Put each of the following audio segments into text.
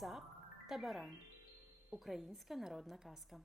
Цап та баран. Українська народна казка.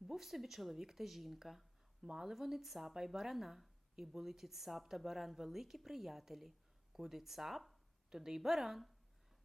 Був собі чоловік та жінка. Мали вони цапа й барана. І були ті цап та баран великі приятелі. Куди цап, туди й баран.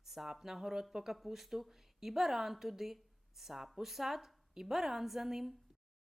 Цап на город по капусту, і баран туди. Цап у сад, і баран за ним.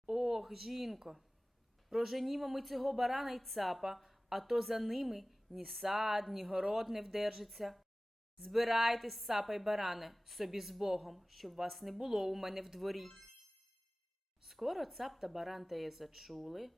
Ох, жінко, проженімо ми цього барана й цапа, а то за ними ні сад, ні город не вдержиться. Збирайтесь, цапа й баране, собі з Богом, щоб вас не було у мене в дворі. Скоро цап та баран теє зачули,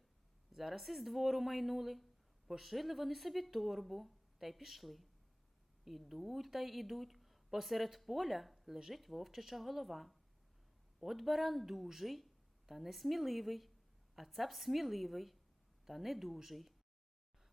зараз із двору майнули, пошили вони собі торбу та й пішли. Ідуть та й ідуть, посеред поля лежить вовчача голова. От баран дужий та несміливий, а цап сміливий та недужий.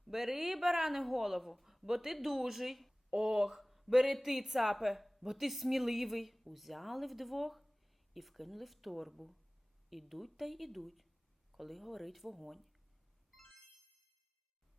Бери, баране, голову, бо ти дужий. Ох, бери ти, цапе, бо ти сміливий. Узяли вдвох і вкинули в торбу. Ідуть та й ідуть, коли горить вогонь.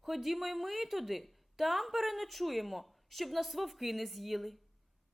Ходімо й ми туди, там переночуємо, щоб нас вовки не з'їли.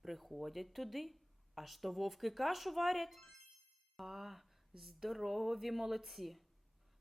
Приходять туди, аж то вовки кашу варять. А, здорові молодці.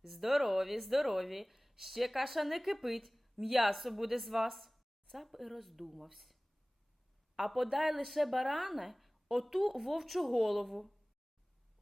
Здорові, здорові. Ще каша не кипить, м'ясо буде з вас. Цап і роздумався. А подай лише баране оту вовчу голову.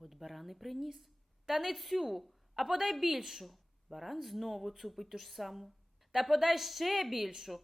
От баран і приніс. Та не цю, а подай більшу. Баран знову цупить ту ж саму. Та подай ще більшу.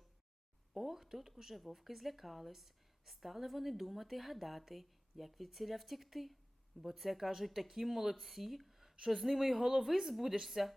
Ох, тут уже вовки злякались. Стали вони думати й гадати, як від ціля втікти. Бо це, кажуть, такі молодці, що з ними й голови збудешся.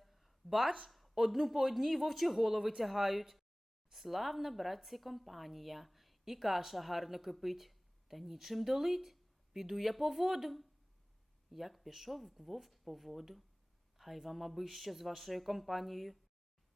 Бач, одну по одній вовчі голови тягають. Славна, братці, компанія, і каша гарно кипить. Та нічим долить. Піду я по воду. Як пішов вовк по воду. Хай вам аби що з вашою компанією.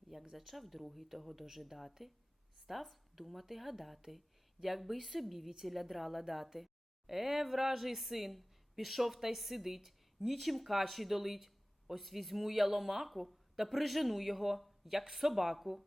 Як зачав другий того дожидати, став думати гадати, як би й собі вітіля драла дати. Е, вражий син, пішов та й сидить, нічим каші долить. Ось візьму я ломаку та прижену його, як собаку.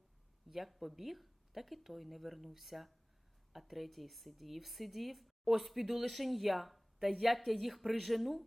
Як побіг, так і той не вернувся. А третій сидів, сидів. Ось піду лишень я, та як я їх прижену?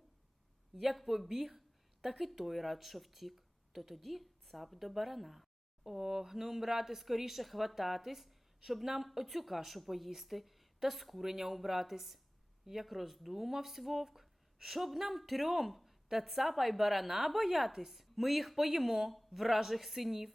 Як побіг, так і той рад, що втік, то тоді цап до барана. Ох, ну, брате, скоріше хвататись, щоб нам оцю кашу поїсти та з куреня убратись. Як роздумавсь вовк, щоб нам трьом та цапа й барана боятись, ми їх поїмо, вражих синів.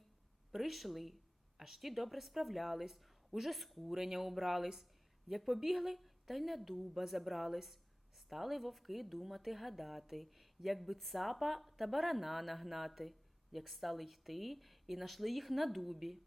Прийшли, аж ті добре справлялись, уже з куреня убрались. Як побігли, та й на дуба забрались. Стали вовки думати гадати, як би цапа та барана нагнати, як стали йти і нашли їх на дубі.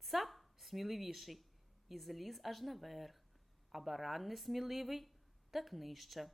Цап сміливіший і зліз аж наверх, а баран несміливий так нижче.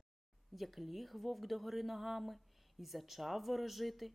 Як ліг вовк догори ногами і зачав ворожити.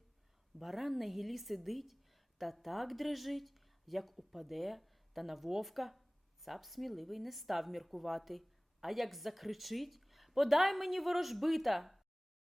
Баран на гілі сидить та так дрижить, як упаде, та на вовка цап сміливий не став міркувати, а як закричить Подай мені ворожбита.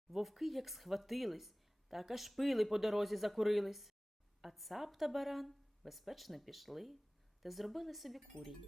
Вовки як схватились, так аж пили по дорозі закурились. А цап та баран безпечно пішли та зробили собі курінь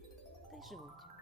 та й живуть.